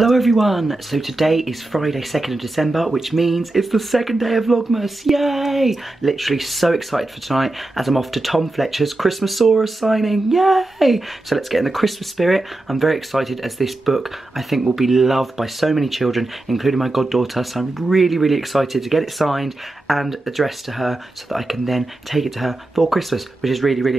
Hello everyone! So today is Friday 2nd of December, which means it's the second day of Vlogmas, yay! Literally so excited for tonight as I'm off to Tom Fletcher's Christmasaurus signing, yay! So let's get in the Christmas spirit. I'm very excited as this book I think will be loved by so many children, including my goddaughter, so I'm really, really excited to get it signed and addressed to her so that I can then take it to her for Christmas, which is really, really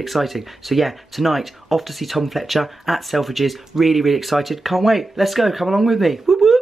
exciting. So yeah, tonight, off to see Tom Fletcher at Selfridges, really, really excited, can't wait, let's go, come along with me. Whoop whoop.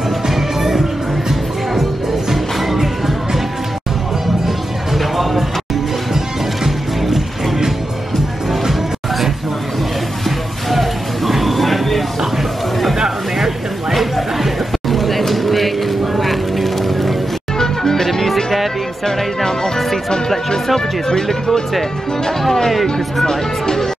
Being serenaded now. I'm off to see Tom Fletcher at Selfridges. Really looking forward to it. Hey, Christmas lights.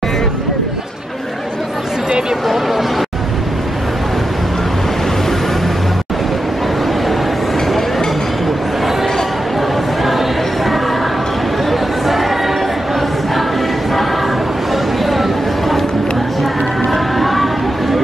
Bogle.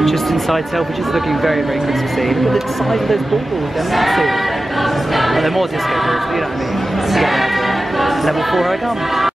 Just inside Selfridges looking very, very Christmassy. Look at the size of those baubles, they're massive. Well, they're more disco balls, but you know what I mean. Level 4 I come.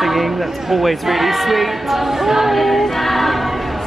Singing, that's always really sweet.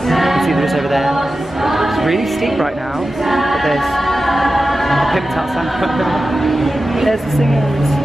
You can see there's over there. It's really steep right now, but there's the pimped out there's the singers.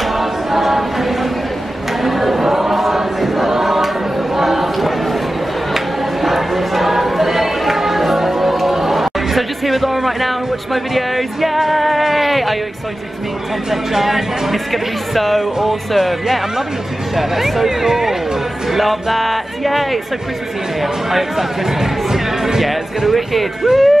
Just here with Lauren right now and watch my videos. Yay! Are you excited to meet Tom Fletcher? It's gonna be so awesome. Yeah, I'm loving your t-shirt. That's so cool. Love that. Yay! It's so Christmassy in here. Are you excited for Christmas? Yeah, it's gonna be wicked. Woo!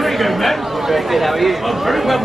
Very good, man. Very good, how are you? I'm very well.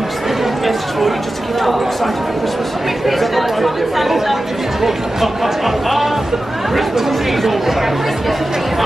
Yes, it's for you, just to keep everyone excited for Christmas. Christmas trees all around. I'm sorry. I want to Christmas Love it. Together. You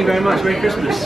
you very much. Merry Christmas.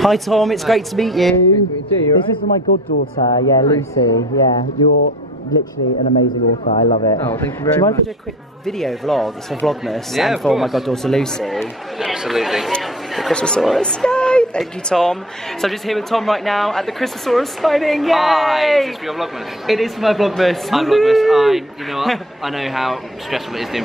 Hi Tom, it's great to meet you. This is my goddaughter, yeah, Lucy. Yeah, you're literally an amazing author. I love it. Oh, thank you Do very you mind much. if I do a quick video vlog? It's for Vlogmas Yeah, and of for my goddaughter Lucy. Absolutely. The Christmasaurus. Yay! Thank you, Tom. So I'm just here with Tom right now at the Christmasaurus signing. Yay! Hi, is this for your Vlogmas? It is for my Vlogmas. I'm Vlogmas. I, you know what? I know how stressful it is doing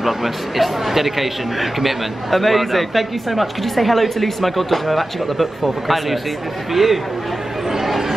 Vlogmas. It's dedication, commitment. Amazing. done. Thank you so much. Could you say hello to Lucy, my goddaughter, who I've actually got the book for for Hi Lucy, this is for you.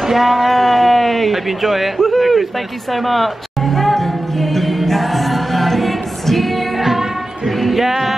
Yay! Hope you enjoy it. Merry Woohoo! Christmas. Thank you so much. Yay!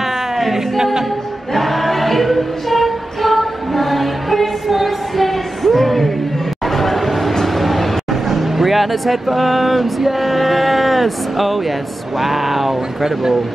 Rihanna's headphones, yes! Oh yes, wow, incredible.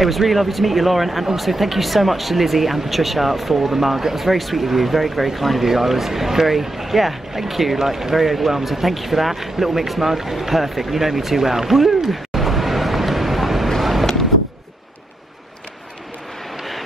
It was really lovely to meet you, Lauren, and also thank you so much to Lizzie and Patricia for the mug. It was very sweet of you, very, very kind of you. I was very, yeah, thank you, like very overwhelmed, so thank you for that. Little mix mug, perfect, you know me too well. Woo!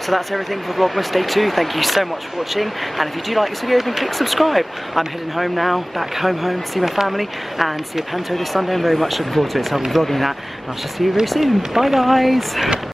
So that's everything for Vlogmas Day 2. Thank you so much for watching. And if you do like this video, then click subscribe. I'm heading home now, back home home to see my family and see a panto this Sunday. I'm very much looking forward to it, so I'll be vlogging that. And I shall see you very soon. Bye guys!